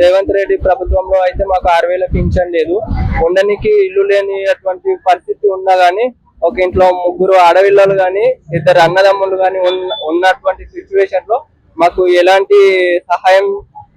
రేవంత్ రెడ్డి ప్రభుత్వంలో అయితే మాకు ఆరు వేల పింఛన్ లేదు. ఉండనికి ఇల్లు లేని అటువంటి పరిస్థితి ఉన్నా గానీ ఒక ఇంట్లో ముగ్గురు ఆడవిల్లలు కానీ ఇద్దరు అన్నదమ్ములు కానీ ఉన్న- ఉన్నటువంటి సిచ్యువేషన్లో మాకు ఎలాంటి సహాయం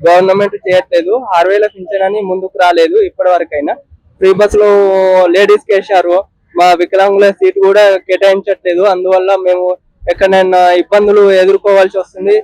గవర్నమెంట్ చేయట్లేదు. ఆరు వేల పింఛన్ అని ముందుకు రాలేదు ఇప్పటి వరకైనా ఫ్రీ బస్లో లేడీస్కి వేశారు. మా వికలాంగుల సీట్ కూడా కేటాయించట్లేదు. అందువల్ల మేము ఎక్కడైనా ఇబ్బందులు ఎదుర్కోవాల్సి వస్తుంది.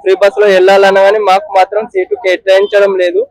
ఫ్రీ బస్లో వెళ్ళాలన్నా కానీ మాకు మాత్రం సీటు కేటాయించడం లేదు.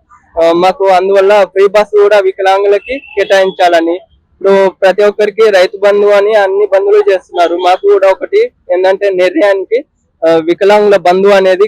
మాకు అందువల్ల ఫ్రీ బస్ కూడా వికలాంగులకి కేటాయించాలని. ఇప్పుడు ప్రతి ఒక్కరికి రైతు బంధు అని అన్ని బంధువులు చేస్తున్నారు. మాకు కూడా ఒకటి ఏంటంటే నిర్ణయానికి వికలాంగుల బంధు అనేది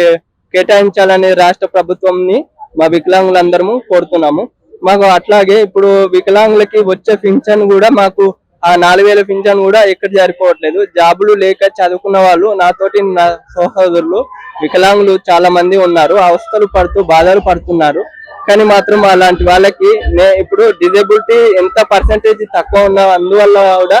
కేటాయించాలని రాష్ట్ర ప్రభుత్వంని మా వికలాంగులందరము కోరుతున్నాము. మాకు అట్లాగే ఇప్పుడు వికలాంగులకి వచ్చే పింఛన్ కూడా మాకు ఆ నాలుగు వేల పింఛన్ కూడా ఎక్కడ సరిపోవట్లేదు జాబులు లేక చదువుకున్న వాళ్ళు నాతోటి నా సహోదరులు వికలాంగులు చాలా మంది ఉన్నారు. అవస్థలు పడుతూ బాధలు పడుతున్నారు. కానీ మాత్రం అలాంటి వాళ్ళకి ఇప్పుడు డిజేబిలిటీ ఎంత పర్సంటేజ్ తక్కువ ఉన్న అందువల్ల కూడా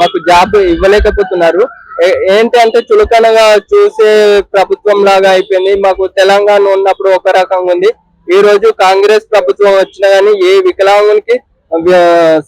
మాకు జాబ్ ఇవ్వలేకపోతున్నారు. ఏ- ఏంటి అంటే చులకనగా చూసే ప్రభుత్వం లాగా అయిపోయింది. మాకు తెలంగాణ ఉన్నప్పుడు ఒక రకంగా ఉంది. ఈ రోజు కాంగ్రెస్ ప్రభుత్వం వచ్చినా గానీ ఏ వికలాంగునికి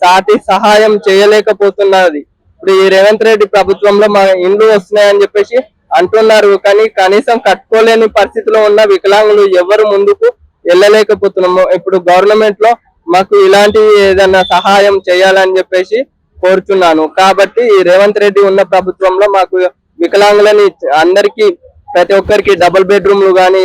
సాటి సహాయం చేయలేకపోతున్నది. ఇప్పుడు ఈ రేవంత్ రెడ్డి ప్రభుత్వంలో మా ఇండ్లు వస్తున్నాయని చెప్పేసి అంటున్నారు. కానీ కనీసం కట్టుకోలేని పరిస్థితిలో ఉన్న వికలాంగులు ఎవరు ముందుకు వెళ్ళలేకపోతున్నాము ఇప్పుడు గవర్నమెంట్లో మాకు ఇలాంటి ఏదైనా సహాయం చేయాలని చెప్పేసి కోరుతున్నాను కాబట్టి ఈ రేవంత్ రెడ్డి ఉన్న ప్రభుత్వంలో మాకు వికలాంగులని అందరికి ప్రతి ఒక్కరికి డబుల్ బెడ్రూమ్లు కానీ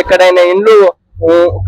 ఎక్కడైనా ఇండ్లు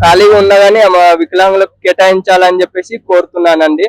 ఖాళీగా ఉన్నా కానీ మా వికలాంగులకు కేటాయించాలని చెప్పేసి కోరుతున్నానండి.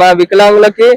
మా వికలాంగులకి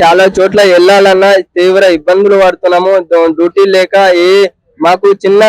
చాలా చోట్ల వెళ్ళాలన్నా తీవ్ర ఇబ్బందులు పడుతున్నాము. డ్యూటీ లేక ఏ మాకు చిన్న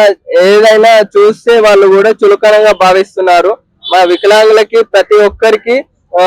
ఏదైనా చూస్తే వాళ్ళు కూడా చులకనగా భావిస్తున్నారు. మా వికలాంగులకి ప్రతి ఒక్కరికి ఆ,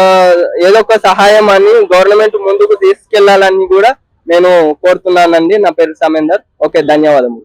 ఏదో ఒక సహాయం అని గవర్నమెంట్ ముందుకు తీసుకెళ్ళాలని కూడా నేను కోరుతున్నానండి. నా పేరు సమేందర్. ఓకే ధన్యవాదములు.